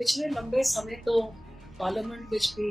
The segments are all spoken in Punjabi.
ਪਿਛਲੇ ਲੰਬੇ ਸਮੇਂ ਤੋਂ ਪਾਰਲੀਮੈਂਟ ਵਿੱਚ ਵੀ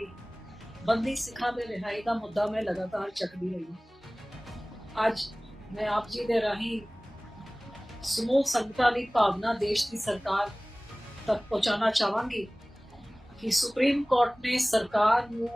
ਬੰਦੀ ਸਿੱਖਾਂ ਦੇ ਰਿਹਾਈ ਦਾ ਮੁੱਦਾ ਮੈਂ ਲਗਾਤਾਰ ਚੱਕਦੀ ਰਹੀ ਹਾਂ। ਅੱਜ ਮੈਂ ਆਪ ਜੀ ਦੇ ਰਾਹੀਂ ਸਮੂਹ ਸੰਗਤਾਂ ਦੀ ਭਾਵਨਾ ਦੇਸ਼ ਦੀ ਸਰਕਾਰ ਤੱਕ ਪਹੁੰਚਾਉਣਾ ਚਾਹਾਂਗੀ ਕਿ ਸੁਪਰੀਮ ਕੋਰਟ ਨੇ ਸਰਕਾਰ ਨੂੰ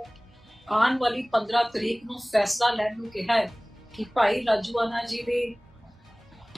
ਆਉਣ ਵਾਲੀ 15 ਤਰੀਕ ਨੂੰ ਫੈਸਲਾ ਲੈਣ ਨੂੰ ਕਿਹਾ ਹੈ ਕਿ ਭਾਈ ਰਾਜੂਆਨਾ ਜੀ ਦੀ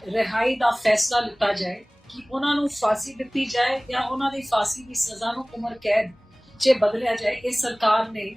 ਰਿਹਾਈ ਦਾ ਫੈਸਲਾ ਲਿੱਤਾ ਜਾਏ ਕਿ ਉਹਨਾਂ ਨੂੰ ਫਾਂਸੀ ਦਿੱਤੀ ਜਾਏ ਜਾਂ ਉਹਨਾਂ ਦੀ ਫਾਂਸੀ ਦੀ ਸਜ਼ਾ ਨੂੰ ਉਮਰ ਕੈਦ 'ਚ ਬਦਲਿਆ ਜਾਏ, ਇਹ ਸਰਕਾਰ ਨੇ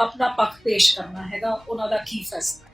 ਆਪਣਾ ਪੱਖ ਪੇਸ਼ ਕਰਨਾ ਹੈਗਾ, ਉਹਨਾਂ ਦਾ ਕੀ ਫੈਸਲਾ? ਹੈ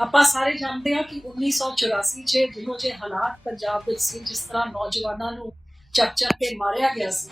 ਆਪਾਂ ਸਾਰੇ ਜਾਣਦੇ ਹਾਂ ਕਿ 1984 'ਚ ਜਿਹੋ ਜਿਹੇ ਹਾਲਾਤ ਪੰਜਾਬ ਵਿੱਚ ਸੀ, ਜਿਸ ਤਰ੍ਹਾਂ ਨੌਜਵਾਨਾਂ ਨੂੰ ਚੱਕ ਚੱਕ ਕੇ ਮਾਰਿਆ ਗਿਆ ਸੀ,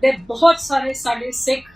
ਤੇ ਬਹੁਤ ਸਾਰੇ ਸਾਡੇ ਸਿੱਖ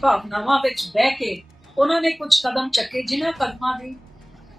ਭਾਵਨਾਵਾਂ ਵਿੱਚ ਬਹਿ ਕੇ ਉਹਨਾਂ ਨੇ ਕੁਝ ਕਦਮ ਚੱਕੇ, ਜਿਨ੍ਹਾਂ ਕਦਮਾਂ ਦੀ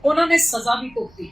ਉਹਨਾਂ ਨੇ ਸਜ਼ਾ ਵੀ ਭੁਗਤੀ।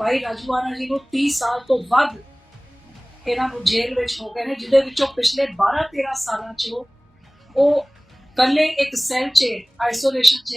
ਭਾਈ ਰਾਜੂਆਨਾ ਜੀ ਨੂੰ 30 ਸਾਲ ਤੋਂ ਵੱਧ ਇਹਨਾਂ ਨੂੰ ਜੇਲ੍ਹ ਵਿੱਚ ਹੋ ਗਏ ਨੇ, ਜਿਹਦੇ ਵਿੱਚੋਂ ਪਿਛਲੇ 12-13 ਸਾਲਾਂ 'ਚ ਉਹ- ਕੱਲੇ ਇੱਕ ਸੈੱਲ 'ਚ ਆਈਸੋਲੇਸ਼ਨ 'ਚ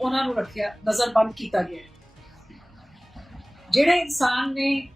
ਉਹਨਾਂ ਨੂੰ ਰੱਖਿਆ, ਨਜ਼ਰਬੰਦ ਕੀਤਾ ਗਿਆ ਜਿਹੜੇ ਇਨਸਾਨ ਨੇ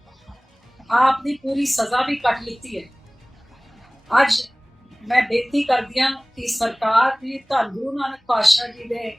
ਆਪ ਦੀ ਪੂਰੀ ਸਜ਼ਾ ਵੀ ਕੱਟ ਲਿੱਤੀ ਹੈ। ਅੱਜ ਮੈਂ ਬੇਨਤੀ ਕਰਦੀ ਹਾਂ ਕਿ ਸਰਕਾਰ ਦੀ ਧੰਨ ਗੁਰੂ ਨਾਨਕ ਪਾਤਸ਼ਾਹ ਜੀ ਦੇ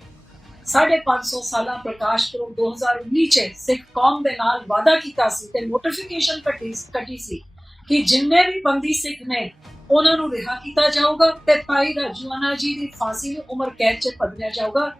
550 ਸਾਲਾਂ ਪ੍ਰਕਾਸ਼ ਪੁਰਬ 2019 ਚ ਸਿੱਖ ਕੌਮ ਦੇ ਨਾਲ ਵਾਅਦਾ ਕੀਤਾ ਸੀ ਤੇ ਨੋਟੀਫਿਕੇਸ਼ਨ ਕੱਟੀ ਕੱਟੀ ਸੀ ਕਿ ਜਿੰਨੇ ਵੀ ਬੰਦੀ ਸਿੱਖ ਨੇ, ਉਹਨਾਂ ਨੂੰ ਰਿਹਾ ਕੀਤਾ ਜਾਊਗਾ ਤੇ ਭਾਈ ਰਾਜੂਆਨਾ ਜੀ ਦੀ ਫਾਂਸੀ ਨੂੰ ਉਮਰ ਕੈਦ ਚ ਬਦਲਿਆ ਜਾਊਗਾ।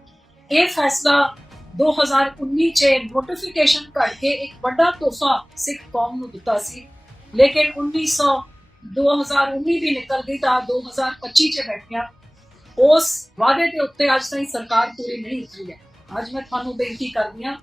ਇਹ ਫੈਸਲਾ 2019 ਚ ਨੋਟੀਫਿਕੇਸ਼ਨ ਕਰਕੇ ਇੱਕ ਵੱਡਾ ਤੋਹਫਾ ਸਿੱਖ ਕੌਮ ਨੂੰ ਦਿੱਤਾ ਸੀ। ਲੇਕਿਨ 1900 2019 ਵੀ ਨਿਕਲ ਗਈ ਤਾਂ 2025 ਚ ਬੈਠਿਆ। ਉਸ ਵਾਅਦੇ ਦੇ ਉੱਤੇ ਅੱਜ ਤਾਈਂ ਸਰਕਾਰ ਪੂਰੀ ਨਹੀਂ ਉਤਰੀ ਹੈ। ਅੱਜ ਮੈਂ ਤੁਹਾਨੂੰ ਬੇਨਤੀ ਕਰਦੀ ਹਾਂ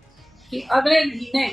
ਕਿ ਅਗਲੇ ਮਹੀਨੇ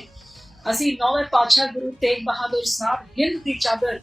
ਅਸੀਂ ਨੌਵੇਂ ਪਾਤਸ਼ਾਹ ਗੁਰੂ ਤੇਗ ਬਹਾਦਰ ਸਾਹਿਬ ਹਿੰਦ ਦੀ ਚਾਦਰ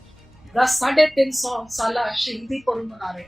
ਦਾ 350 ਸਾਲਾ ਸ਼ਹੀਦੀ ਪੁਰਬ ਮਨਾ ਰਹੇ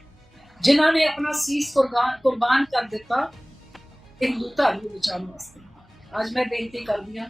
ਜਿਨ੍ਹਾਂ ਨੇ ਆਪਣਾ ਸੀਸ ਕੁਰਬਾਨ ਕੁਰਬਾਨ ਕਰ ਦਿੱਤਾ ਹਿੰਦੂ ਧਰਮ ਨੂੰ ਬਚਾਉਣ ਵਾਸਤੇ। ਅੱਜ ਮੈਂ ਬੇਨਤੀ ਕਰਦੀ ਹਾਂ,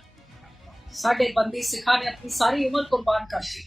ਸਾਡੇ ਬੰਦੀ ਸਿੱਖਾਂ ਨੇ ਆਪਣੀ ਸਾਰੀ ਉਮਰ ਕੁਰਬਾਨ ਕਰਤੀ,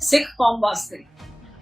ਸਿੱਖ ਕੌਮ ਵਾਸਤੇ।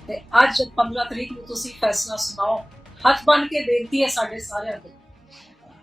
ਤੇ ਅੱਜ 15 ਤਰੀਕ ਨੂੰ ਤੁਸੀਂ ਫੈਸਲਾ ਸੁਣਾਓ ਹੱਥ ਬਨ ਕੇ ਬੇਨਤੀ ਹੈ ਸਾਡੇ ਸਾਰਿਆਂ ਤੋਂ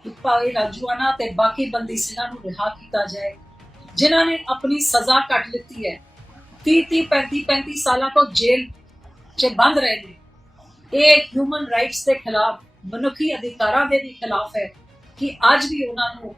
ਕਿ ਭਾਈ ਰਾਜੂਆਨਾ ਤੇ ਬਾਕੀ ਬੰਦੀ ਸਿੰਘਾਂ ਨੂੰ ਰਿਹਾ ਕੀਤਾ ਜਾਏ, ਜਿਨ੍ਹਾਂ ਨੇ ਆਪਣੀ ਸਜ਼ਾ ਕੱਟ ਲਿੱਤੀ ਹੈ 30 30 35 35 ਸਾਲਾਂ ਤੋਂ ਜੇਲ੍ਹ 'ਚ ਬੰਦ ਰਹੇ ਨੇ। ਇਹ ਹਿਊਮਨ ਰਾਈਟਸ ਦੇ ਖਿਲਾਫ, ਮਨੁੱਖੀ ਅਧਿਕਾਰਾਂ ਦੇ ਵੀ ਖਿਲਾਫ ਹੈ ਕਿ ਅੱਜ ਵੀ ਉਹਨਾਂ ਨੂੰ,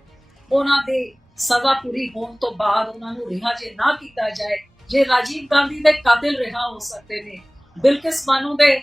ਉਹਨਾਂ ਦੇ ਸਜ਼ਾ ਪੂਰੀ ਹੋਣ ਤੋਂ ਬਾਅਦ ਉਹਨਾਂ ਨੂੰ ਰਿਹਾ ਜੇ ਨਾ ਕੀਤਾ ਜਾਏ, ਜੇ ਰਾਜੀਵ ਗਾਂਧੀ ਦੇ ਕਾਤਿਲ ਰਿਹਾ ਹੋ ਸਕਦੇ ਨੇ, ਬਿਲਕਿਸ ਬਾਨੋ ਦੇ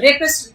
ਰੇਪਿਸਟ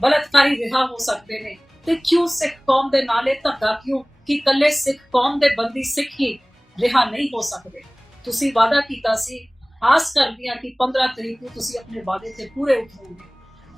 ਬਲਤਕਾਰੀ ਰਿਹਾ ਹੋ ਸਕਦੇ ਨੇ। ਤੇ ਕਿਉਂ ਸਿੱਖ ਕੌਮ ਦੇ ਨਾਲੇ ਧੱਕਾ ਕਿਉਂ? ਕਿ ਕੱਲੇ ਸਿੱਖ ਕੌਮ ਦੇ ਬੰਦੀ ਸਿੱਖ ਹੀ ਰਿਹਾ ਨਹੀਂ ਹੋ ਸਕਦੇ। ਤੁਸੀਂ ਵਾਅਦਾ ਕੀਤਾ ਸੀ, ਆਸ ਕਰਦੀ ਹਾਂ ਕਿ 15 ਤਰੀਕ ਨੂੰ ਤੁਸੀਂ ਆਪਣੇ ਵਾਅਦੇ ਤੇ ਪੂਰੇ ਉਤਰੋਗੇ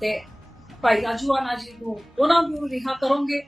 ਤੇ ਭਾਈ ਰਾਜੂਆਨਾ ਜੀ ਨੂੰ, ਉਹਨਾਂ ਨੂੰ ਰਿਹਾ ਕਰੋਗੇ।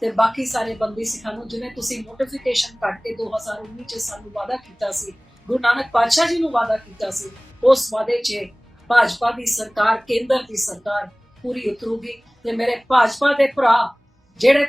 ਤੇ ਬਾਕੀ ਸਾਰੇ ਬੰਦੀ ਸਿੱਖਾਂ ਨੂੰ, ਜਿਵੇਂ ਤੁਸੀਂ ਨੋਟੀਫਿਕੇਸ਼ਨ ਕੱਢ ਕੇ 2019 ਚ ਸਾਨੂੰ ਵਾਅਦਾ ਕੀਤਾ ਸੀ, ਗੁਰੂ ਨਾਨਕ ਪਾਤਸ਼ਾਹ ਜੀ ਨੂੰ ਵਾਅਦਾ ਕੀਤਾ ਸੀ, ਉਸ ਵਾਅਦੇ 'ਚ ਭਾਜਪਾ ਦੀ ਸਰਕਾਰ, ਕੇਂਦਰ ਦੀ ਸਰਕਾਰ ਪੂਰੀ ਉਤਰੂਗੀ ਤੇ ਮੇਰੇ ਭਾਜਪਾ ਦੇ ਭਰਾ ਜਿਹੜੇ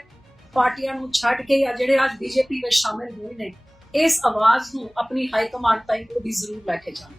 ਪਾਰਟੀਆਂ ਨੂੰ ਛੱਡ ਕੇ ਜਾਂ ਜਿਹੜੇ ਅੱਜ ਬੀਜੇਪੀ ਵਿੱਚ ਸ਼ਾਮਿਲ ਹੋਏ ਨੇ, ਇਸ ਆਵਾਜ਼ ਨੂੰ ਆਪਣੀ ਹਾਈ ਕਮਾਂਡ ਤਾਈਂ ਉਹ ਵੀ ਜ਼ਰੂਰ ਲੈ ਕੇ ਜਾਣ।